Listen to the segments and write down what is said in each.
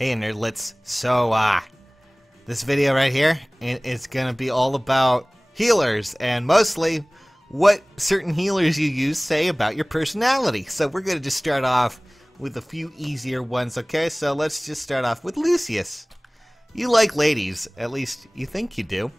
Hey nerdlets, so uh, this video right here, it's gonna be all about healers, and mostly what certain healers you use say about your personality. So we're gonna just start off with a few easier ones, okay? So let's just start off with Lucius. You like ladies, at least you think you do.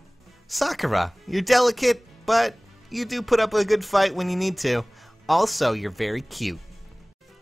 Sakura, you're delicate, but you do put up a good fight when you need to. Also, you're very cute.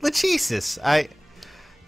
Lachesis, I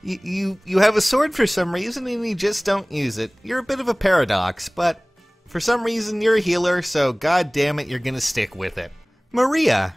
you, you have a sword for some reason and you just don't use it. You're a bit of a paradox, but for some reason you're a healer, so god damn it, you're gonna stick with it. Maria,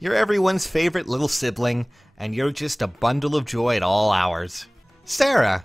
you're everyone's favorite little sibling, and you're just a bundle of joy at all hours. Serra,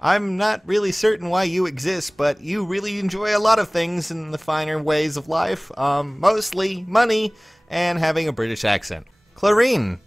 I'm not really certain why you exist, but you really enjoy a lot of things in the finer ways of life, um, mostly money and having a British accent. Clarine,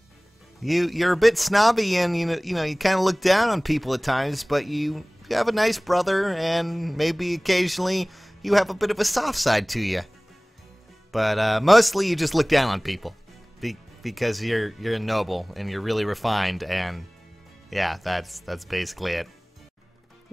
you you're a bit snobby and you know you know you kind of look down on people at times, but you, you have a nice brother and maybe occasionally you have a bit of a soft side to you. But uh, mostly you just look down on people be, because you're you're noble and you're really refined and yeah, that's that's basically it.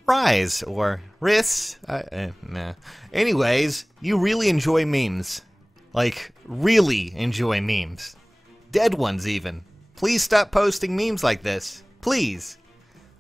Rise or Riss. Uh, eh, nah. Anyways, you really enjoy memes. Like, really enjoy memes. Dead ones, even. Please stop posting memes like this. Please.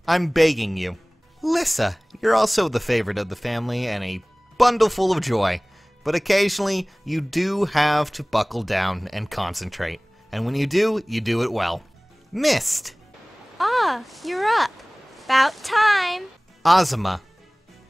I'm begging you. Lissa, you're also the favorite of the family and a bundle full of joy. But occasionally, you do have to buckle down and concentrate. And when you do, you do it well. Mist. Ah, you're up. About time. Azama.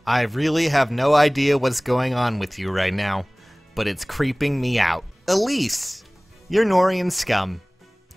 I really have no idea what's going on with you right now, but it's creeping me out. Elise. You're Nohrian scum.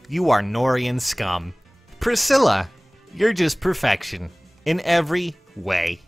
You are Nohrian scum. Priscilla, you're just perfection. In every way.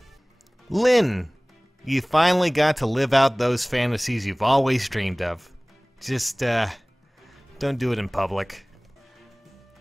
Lynn, you finally got to live out those fantasies you've always dreamed of. Just, uh, don't do it in public.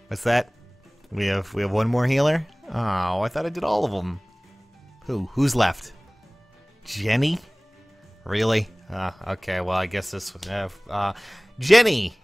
What's that? We have we have one more healer? Oh, I thought I did all of them. Who? Who's left? Genny? Really? Uh, okay, well, I guess this was... Uh, uh, Genny!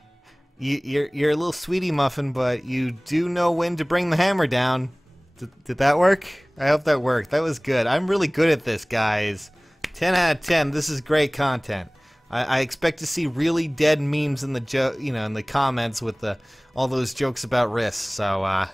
You, you're you're a little sweetie muffin, but you do know when to bring the hammer down. Did that work? I hope that worked. That was good. I'm really good at this, guys. 10 out of 10. This is great content. I, I expect to see really dead memes in the jo you know in the comments with the all those jokes about Wrys. So, uh,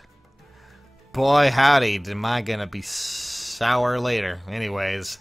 boy howdy, am I gonna be sour later. Anyways,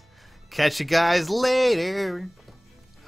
catch you guys later.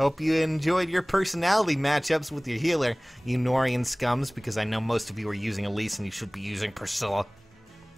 Hope you enjoyed your personality matchups with your healer, you Nohrian scums, because I know most of you are using Elise and you should be using Priscilla.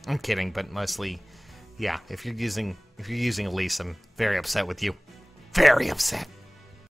I'm kidding, but mostly, yeah, if you're using if you're using Elise, I'm very upset with you. Very upset.